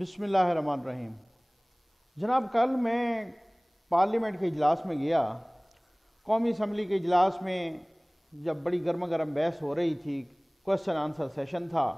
بسم اللہ الرحمن الرحیم۔ جناب، کل میں پارلیمنٹ کے اجلاس میں گیا۔ قومی اسمبلی کے اجلاس میں جب بڑی گرما گرم بحث ہو رہی تھی کوشچن آنسر سیشن تھا۔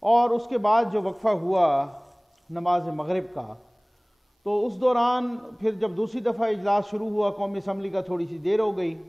اور اس کے بعد جو وقفہ ہوا نماز مغرب کا، تو اس دوران پھر جب دوسری دفعہ اجلاس شروع ہوا، قومی اسمبلی کا تھوڑی سی دیر ہو گئی،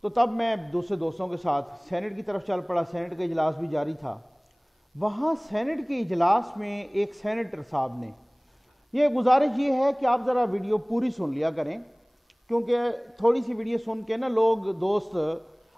تو تب میں دوسرے دوستوں کے ساتھ سینٹ کی طرف چل پڑا۔ سینٹ کا اجلاس بھی جاری تھا۔ وہاں سینٹ کے اجلاس میں ایک سینیٹر صاحب نے یہ گزارش یہ ہے کہ آپ ذرا ویڈیو پوری سن لیا کریں، کیونکہ تھوڑی سی ویڈیو سن کے نا لوگ دوست،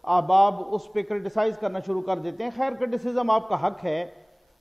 احباب اس پہ کرٹیسائز کرنا شروع کر دیتے ہیں۔ خیر کرٹیسزم آپ کا حق ہے،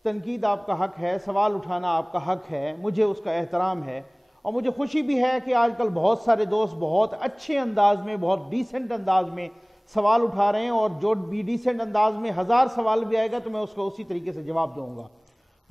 تنقید آپ کا حق ہے، سوال اٹھانا آپ کا حق ہے، مجھے اس کا احترام ہے۔ اور مجھے خوشی بھی ہے کہ آج کل بہت سارے دوست بہت اچھے انداز میں، بہت ڈیسنٹ انداز میں سوال اٹھا رہے ہیں اور جو بی ڈیسنٹ انداز میں ہزار سوال بھی آئے گا تو میں اس کو اسی طریقے سے جواب دوں گا۔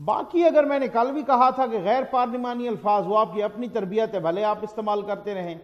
باقی اگر میں نے کل بھی کہا تھا کہ غیر پارلیمانی الفاظ وہ آپ کی اپنی تربیت ہے، بھلے آپ استعمال کرتے رہیں۔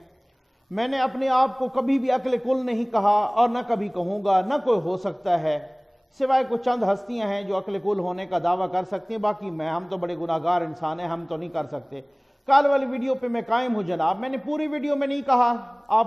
میں نے اپنے آپ کو کبھی بھی عقل کل نہیں کہا اور نہ کبھی کہوں گا، نہ کوئی ہو سکتا ہے۔ سوائے کوئی چند ہستیاں ہیں جو عقل کل ہونے کا دعویٰ کر سکتی ہیں، باقی میں، ہم تو بڑے گناہگار انسان ہیں، ہم تو نہیں کر سکتے۔ کال والی ویڈیو پہ میں قائم ہوں جناب۔ میں نے پوری ویڈیو میں نہیں کہا، آپ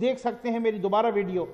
دیکھ سکتے ہیں میری دوبارہ ویڈیو۔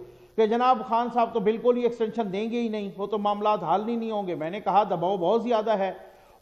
کہ جناب خان صاحب تو بالکل ہی ایکسٹینشن دیں گے ہی نہیں، وہ تو معاملات حال نہیں نہیں ہوں گے۔ میں نے کہا دباؤ بہت زیادہ ہے۔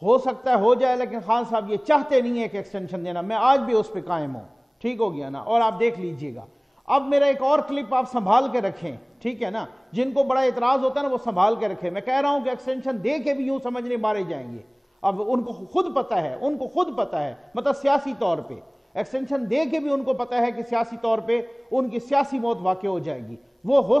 ہو سکتا ہے، ہو جائے، لیکن خان صاحب یہ چاہتے نہیں ہے کہ ایکسٹینشن دینا۔ میں آج بھی اس پہ قائم ہوں۔ ٹھیک ہو گیا نا؟ اور آپ دیکھ لیجیے گا۔ اب میرا ایک اور کلپ آپ سنبھال کے رکھیں۔ ٹھیک ہے نا؟ جن کو بڑا اعتراض ہوتا ہے نا، وہ سنبھال کے رکھیں۔ میں کہہ رہا ہوں کہ ایکسٹینشن دے کے بھی یوں سمجھنے مارے جائیں گے۔ اب ان کو خود پتا ہے، ان کو خود پتا ہے مطلب سیاسی طور پہ۔ ایکسٹینشن دے کے بھی ان کو پتا ہے کہ سیاسی طور پہ ان کی سیاسی موت واقع ہو جائے گی۔ وہ ہو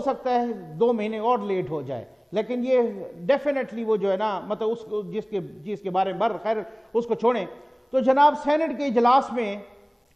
سکتا ہے دو مہینے اور لیٹ ہو جائے، لیکن یہ ڈیفینیٹلی وہ جو ہے نا مطلب اس کو، جس کے جس کے بارے میں، بر خیر اس کو چھوڑیں۔ تو جناب سینٹ کے اجلاس میں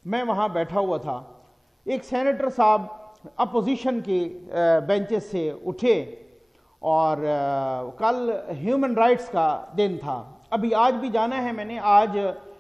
میں وہاں بیٹھا ہوا تھا۔ ایک سینیٹر صاحب اپوزیشن کے بینچز سے اٹھے اور کل ہیومن رائٹس کا دن تھا۔ ابھی آج بھی جانا ہے میں نے، آج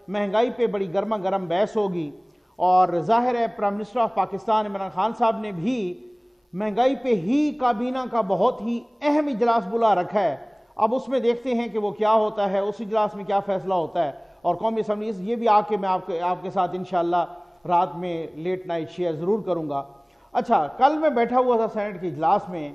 مہنگائی پہ بڑی گرما گرم بحث ہوگی۔ اور ظاہر ہے prime minister of Pakistan Imran Khan صاحب نے بھی مہنگائی پہ ہی کابینہ کا بہت ہی اہم اجلاس بلا رکھا ہے۔ اب اس میں دیکھتے ہیں کہ وہ کیا ہوتا ہے، اس اجلاس میں کیا فیصلہ ہوتا ہے۔ اور قومی اسمبلیز یہ بھی آ کے میں آپ کے آپ کے ساتھ انشاءاللہ رات میں لیٹ نائٹ شیئر ضرور کروں گا۔ اچھا کل میں بیٹھا ہوا تھا سینٹ کے اجلاس میں،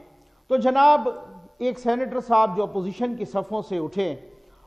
تو جناب ایک سینیٹر صاحب جو اپوزیشن کی صفوں سے اٹھے،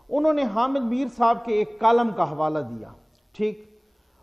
انہوں نے حامد میر صاحب کے ایک کالم کا حوالہ دیا۔ ٹھیک؟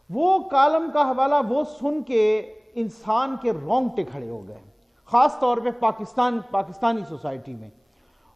وہ کالم کا حوالہ وہ سن کے انسان کے رونگٹے کھڑے ہو گئے۔ خاص طور پہ پاکستان، پاکستانی سوسائٹی میں۔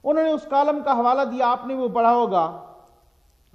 انہوں نے اس کالم کا حوالہ دیا، آپ نے وہ پڑھا ہوگا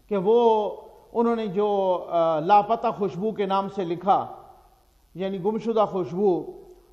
کہ وہ، انہوں نے جو لاپتہ خوشبو کے نام سے لکھا یعنی گمشدہ خوشبو،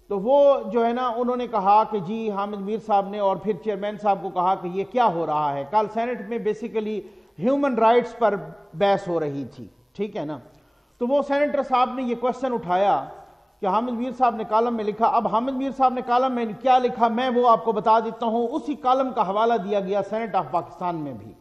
تو وہ جو ہے نا، انہوں نے کہا کہ جی حامد میر صاحب نے اور پھر چیئرمین صاحب کو کہا کہ یہ کیا ہو رہا ہے۔ کل سینٹ میں بیسیکلی ہیومن رائٹس پر بحث ہو رہی تھی، ٹھیک ہے نا؟ تو وہ سینیٹر صاحب نے یہ کوشچن اٹھایا کہ حامد میر صاحب نے کالم میں لکھا، اب حامد میر صاحب نے کالم میں کیا لکھا، میں وہ آپ کو بتا دیتا ہوں، اسی کالم کا حوالہ دیا گیا سینٹ آف پاکستان میں بھی۔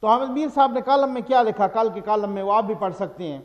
تو حامد میر صاحب نے کالم میں کیا لکھا؟ کل کے کالم میں وہ آپ بھی پڑھ سکتے ہیں۔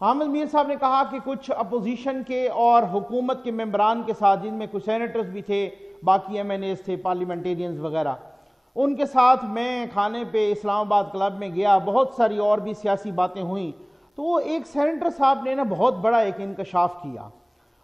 حامد میر صاحب نے کہا کہ کچھ اپوزیشن کے اور حکومت کے ممبران کے ساتھ، جن میں کچھ سینیٹرز بھی تھے، باقی ایم این ایز تھے پارلیمنٹیرینز وغیرہ، ان کے ساتھ میں کھانے پہ اسلام آباد کلب میں گیا، بہت ساری اور بھی سیاسی باتیں ہوئیں۔ تو وہ ایک سینیٹر صاحب نے نا بہت بڑا ایک انکشاف کیا۔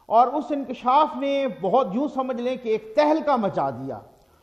اور اس انکشاف نے بہت یوں سمجھ لیں کہ ایک تہلکہ مچا دیا۔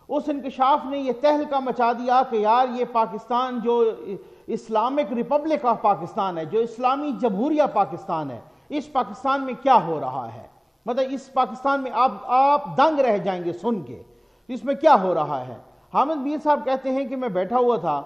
اس انکشاف نے یہ تہلکہ مچا دیا کہ یار یہ پاکستان جو اسلامک ریپبلک آف پاکستان ہے، جو اسلامی جمہوریہ پاکستان ہے، اس پاکستان میں کیا ہو رہا ہے؟ مطلب اس پاکستان میں آپ آپ دنگ رہ جائیں گے سن کے۔ اس میں کیا ہو رہا ہے؟ حامد میر صاحب کہتے ہیں کہ میں بیٹھا ہوا تھا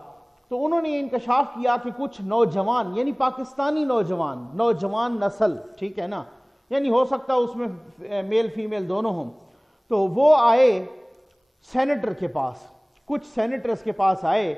تو انہوں نے یہ انکشاف کیا کہ کچھ نوجوان یعنی پاکستانی نوجوان نوجوان نسل، ٹھیک ہے نا؟ یعنی ہو سکتا اس میں میل فیمیل دونوں ہوں۔ تو وہ آئے سینیٹر کے پاس۔ کچھ سینیٹرز کے پاس آئے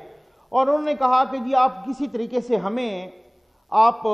اور انہوں نے کہا کہ جی آپ کسی طریقے سے ہمیں آپ،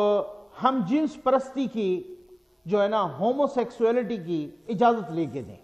ہم جنس پرستی کی جو ہے نا ہومو سیکسولیٹی کی اجازت لے کے دیں۔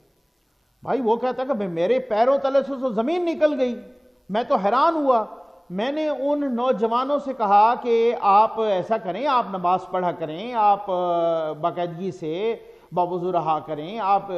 بھائی وہ کہتا کہ میرے پیروں تلے سے تو زمین نکل گئی، میں تو حیران ہوا۔ میں نے ان نوجوانوں سے کہا کہ آپ ایسا کریں، آپ نماز پڑھا کریں، آپ باقاعدگی سے بابوزو رہا کریں، آپ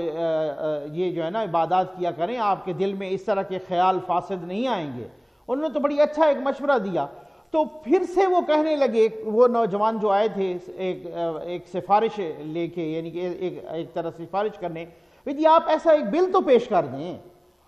یہ جو ہے نا عبادات کیا کریں، آپ کے دل میں اس طرح کے خیال فاسد نہیں آئیں گے۔ انہوں نے تو بڑی اچھا ایک مشورہ دیا۔ تو پھر سے وہ کہنے لگے، وہ نوجوان جو آئے تھے، ایک ایک سفارش لے کے یعنی کہ ایک ایک طرح سفارش کرنے جی آپ ایسا ایک بل تو پیش کر دیں۔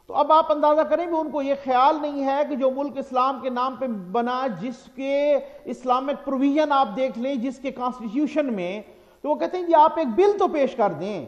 تو اب آپ اندازہ کریں بھی ان کو یہ خیال نہیں ہے کہ جو ملک اسلام کے نام پہ بنا جس کے اسلامک پروویژن آپ دیکھ لیں، جس کے کانسٹیٹیوشن میں، تو وہ کہتے ہیں جی آپ ایک بل تو پیش کر دیں۔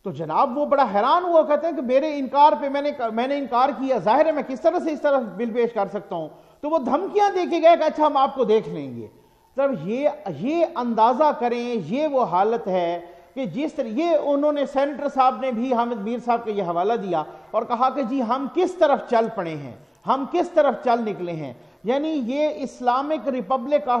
تو جناب وہ بڑا حیران ہوا، کہتے ہیں کہ میرے انکار پہ میں نے میں نے انکار کیا، ظاہر ہے میں کس طرح سے اس طرح بل پیش کر سکتا ہوں۔ تو وہ دھمکیاں دے کے گئے کہ اچھا ہم آپ کو دیکھ لیں گے۔ تب یہ یہ اندازہ کریں، یہ وہ حالت ہے کہ جس طرح یہ انہوں نے سینٹر صاحب نے بھی حامد میر صاحب کو یہ حوالہ دیا اور کہا کہ جی ہم کس طرف چل پڑے ہیں، ہم کس طرف چل نکلے ہیں؟ یعنی یہ اسلامک ریپبلک آف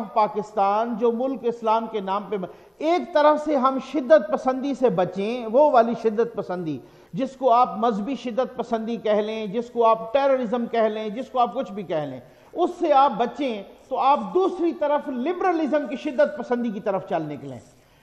پاکستان جو ملک اسلام کے نام پہ ایک طرف سے ہم شدت پسندی سے بچیں، وہ والی شدت پسندی، جس کو آپ مذہبی شدت پسندی کہہ لیں، جس کو آپ ٹیررزم کہہ لیں، جس کو آپ کچھ بھی کہہ لیں، اس سے آپ بچیں تو آپ دوسری طرف لبرلزم کی شدت پسندی کی طرف چل نکلیں۔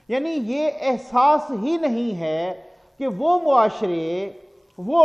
یعنی یہ احساس ہی نہیں ہے کہ وہ معاشرے، وہ،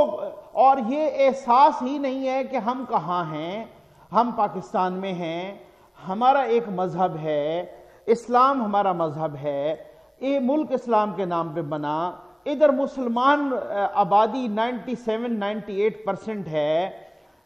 اور یہ احساس ہی نہیں ہے کہ ہم کہاں ہیں، ہم پاکستان میں ہیں، ہمارا ایک مذہب ہے، اسلام ہمارا مذہب ہے، یہ ملک اسلام کے نام پہ بنا، ادھر مسلمان، آبادی ninety seven, ninety eight percent ہے،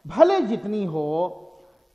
بھلے جتنی ہو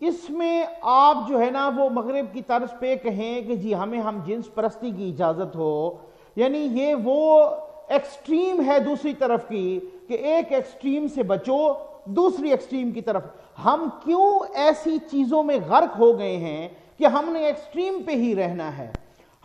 اس میں آپ جو ہے نا وہ مغرب کی طرز پہ کہیں کہ جی ہمیں ہم جنس پرستی کی اجازت ہو یعنی یہ وہ ایکسٹریم ہے دوسری طرف کی کہ ایک ایکسٹریم سے بچو، دوسری ایکسٹریم کی طرف۔ ہم کیوں ایسی چیزوں میں غرق ہو گئے ہیں کہ ہم نے ایکسٹریم پہ ہی رہنا ہے؟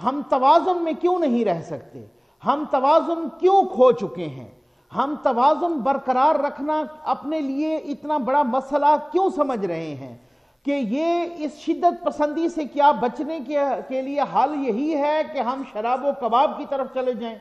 ہم توازن میں کیوں نہیں رہ سکتے؟ ہم توازن کیوں کھو چکے ہیں؟ ہم توازن برقرار رکھنا اپنے لیے اتنا بڑا مسئلہ کیوں سمجھ رہے ہیں؟ کہ یہ اس شدت پسندی سے کیا بچنے کے لیے حل یہی ہے کہ ہم شراب و کباب کی طرف چلے جائیں۔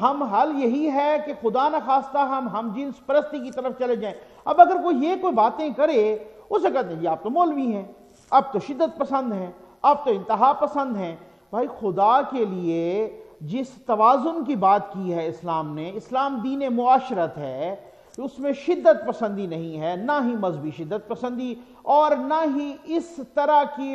ہم حل یہی ہے کہ خدا نہ خواستہ ہم ہم جنس پرستی کی طرف چلے جائیں۔ اب اگر کوئی یہ کوئی باتیں کرے، اسے کہتے ہیں جی آپ تو مولوی ہیں اب تو شدت پسند ہیں اب تو انتہا پسند ہیں۔ بھائی، خدا کے لیے جس توازن کی بات کی ہے اسلام نے، اسلام دین معاشرت ہے اس میں شدت پسندی نہیں ہے، نہ ہی مذہبی شدت پسندی، اور نہ ہی اس طرح کی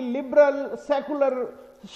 لبرل سیکولر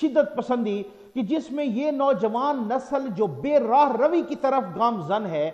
شدت پسندی کہ جس میں یہ نوجوان نسل جو بے راہ روی کی طرف گامزن ہے،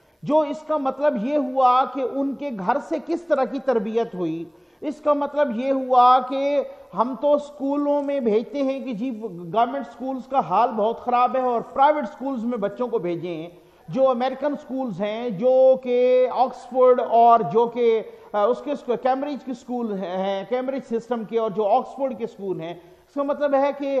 جو اس کا مطلب یہ ہوا کہ ان کے گھر سے کس طرح کی تربیت ہوئی، اس کا مطلب یہ ہوا کہ ہم تو سکولوں میں بھیجتے ہیں کہ جی گورنمنٹ سکولز کا حال بہت خراب ہے اور پرائیویٹ سکولز میں بچوں کو بھیجیں۔ جو امریکن سکولز ہیں، جو کہ آکسفورڈ اور جو کہ اس کے کیمبرج کے سکول ہیں کیمبرج سسٹم کے اور جو آکسفورڈ کے سکول ہیں، اس کا مطلب ہے کہ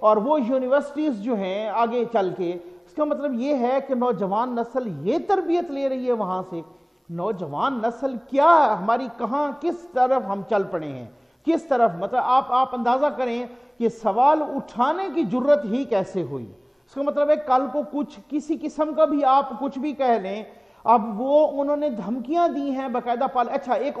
اور وہ یونیورسٹیز جو ہیں آگے چل کے، اس کا مطلب یہ ہے کہ نوجوان نسل یہ تربیت لے رہی ہے وہاں سے، نوجوان نسل کیا، ہماری کہاں کس طرف ہم چل پڑے ہیں، کس طرف؟ مطلب آپ آپ اندازہ کریں کہ سوال اٹھانے کی جرت ہی کیسے ہوئی؟ اس کا مطلب ہے کل کو کچھ کسی قسم کا بھی آپ کچھ بھی کہہ لیں، اب وہ انہوں نے دھمکیاں دی ہیں باقاعدہ پال۔ اچھا ایک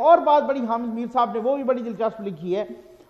اور بات بڑی حامد میر صاحب نے، وہ بھی بڑی دلچسپ لکھی ہے۔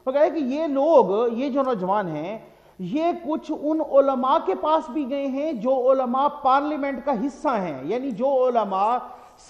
وہ کہا کہ یہ لوگ، یہ جو نوجوان ہیں، یہ کچھ ان علماء کے پاس بھی گئے ہیں جو علماء پارلیمنٹ کا حصہ ہیں۔ یعنی جو علماء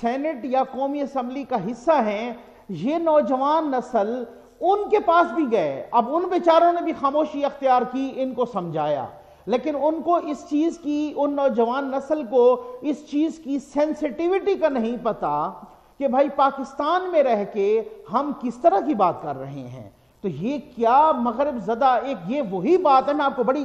سینٹ یا قومی اسمبلی کا حصہ ہیں، یہ نوجوان نسل ان کے پاس بھی گئے۔ اب ان بیچاروں نے بھی خاموشی اختیار کی، ان کو سمجھایا۔ لیکن ان کو اس چیز کی، ان نوجوان نسل کو اس چیز کی سینسٹیوٹی کا نہیں پتا کہ بھائی پاکستان میں رہ کے ہم کس طرح کی بات کر رہے ہیں۔ تو یہ کیا مغرب زدہ ایک یہ وہی بات ہے، میں آپ کو بڑی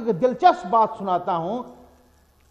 دلچسپ بات سناتا ہوں۔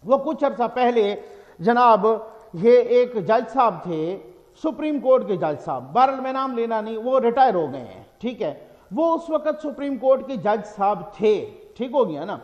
وہ کچھ عرصہ پہلے جناب یہ ایک جج صاحب تھے، سپریم کورٹ کے جج صاحب۔ بہرحال میں نام لینا نہیں، وہ ریٹائر ہو گئے ہیں، ٹھیک ہے۔ وہ اس وقت سپریم کورٹ کے جج صاحب تھے، ٹھیک ہو گیا نا۔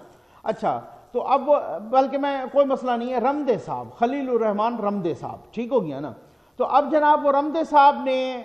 اچھا تو اب بلکہ میں، کوئی مسئلہ نہیں ہے رمدے صاحب، خلیل الرحمان رمدے صاحب، ٹھیک ہو گیا نا؟ تو اب جناب وہ رمدے صاحب نے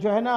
جو ہے نا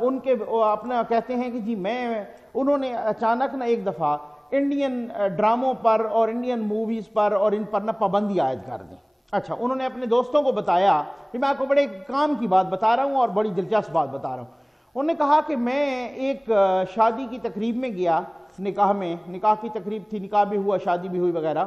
ان کے اپنا کہتے ہیں کہ جی میں، انہوں نے اچانک نا ایک دفعہ انڈین ڈراموں پر اور انڈین موویز پر اور ان پر نا پابندی عائد کر دیں اچھا انہوں نے اپنے دوستوں کو بتایا کہ میں آپ کو بڑے کام کی بات بتا رہا ہوں اور بڑی دلچسپ بات بتا رہا ہوں۔ انہوں نے کہا کہ میں ایک شادی کی تقریب میں گیا نکاح میں، نکاح کی تقریب تھی، نکاح بھی ہوا، شادی بھی ہوئی وغیرہ۔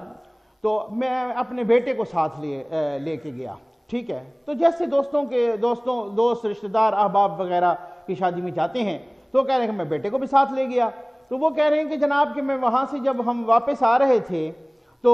تو میں اپنے بیٹے کو ساتھ لے لے کے گیا۔ ٹھیک ہے؟ تو جیسے دوستوں کے، دوستوں، دوست، رشتہ دار، احباب وغیرہ کی شادی میں جاتے ہیں، تو کہہ رہے ہیں کہ میں بیٹے کو بھی ساتھ لے گیا۔ تو وہ کہہ رہے ہیں کہ جناب کہ میں وہاں سے جب ہم واپس آ رہے تھے، تو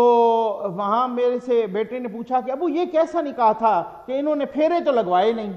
وہاں میرے سے بیٹے نے پوچھا کہ ابو یہ کیسا نکاح تھا کہ انہوں نے پھیرے تو لگوائے نہیں۔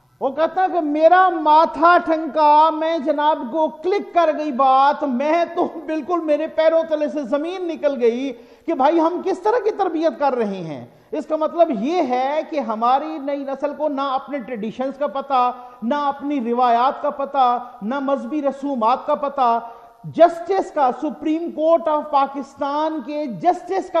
وہ کہتا کہ میرا ماتھا ٹھنکا، میں جناب کو کلک کر گئی بات، میں تو بالکل میرے پیروں تلے سے زمین نکل گئی کہ بھائی ہم کس طرح کی تربیت کر رہے ہیں؟ اس کا مطلب یہ ہے کہ ہماری نئی نسل کو نہ اپنے ٹریڈیشنز کا پتہ، نہ اپنی روایات کا پتہ، نہ مذہبی رسومات کا پتہ۔ جسٹس کا سپریم کورٹ آف پاکستان کے جسٹس کا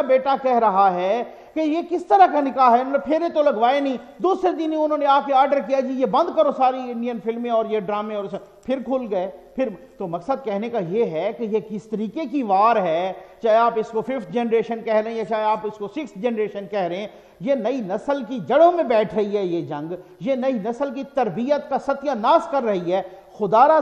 بیٹا کہہ رہا ہے کہ یہ کس طرح کا نکاح ہے؟ انہوں نے پھیرے تو لگوائے نہیں، دوسرے دن انہوں نے آ کے آرڈر کیا جی یہ بند کرو ساری انڈین فلمیں اور یہ ڈرامے اور پھر کھل گئے۔ پھر تو مقصد کہنے کا یہ ہے کہ یہ کس طریقے کی وار ہے؟ چاہے آپ اس کو ففتھ جنریشن کہہ رہے ہیں یا چاہے آپ اس کو سکس جنریشن کہہ رہے ہیں۔ یہ نئی نسل کی جڑوں میں بیٹھ رہی ہے یہ جنگ۔ یہ نئی نسل کی تربیت کا ستیہ ناس کر رہی ہے۔ خدا را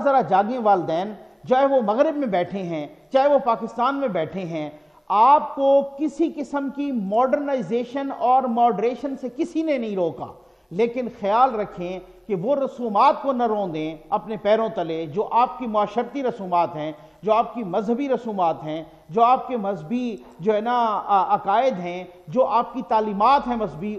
ذرا جاگیں والدین چاہے وہ مغرب میں بیٹھے ہیں، چاہے وہ پاکستان میں بیٹھے ہیں، آپ کو کسی قسم کی ماڈرنائزیشن اور ماڈریشن سے کسی نے نہیں روکا۔ لیکن خیال رکھیں کہ وہ رسومات کو نہ رون دیں اپنے پیروں تلے، جو آپ کی معاشرتی رسومات ہیں، جو آپ کی مذہبی رسومات ہیں، جو آپ کے مذہبی جو ہے نا عقائد ہیں، جو آپ کی تعلیمات ہیں مذہبی،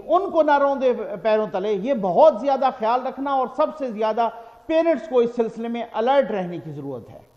ان کو نہ رون دیں پیروں تلے۔ یہ بہت زیادہ خیال رکھنا اور سب سے زیادہ پیرنٹس کو اس سلسلے میں الرٹ رہنے کی ضرورت ہے۔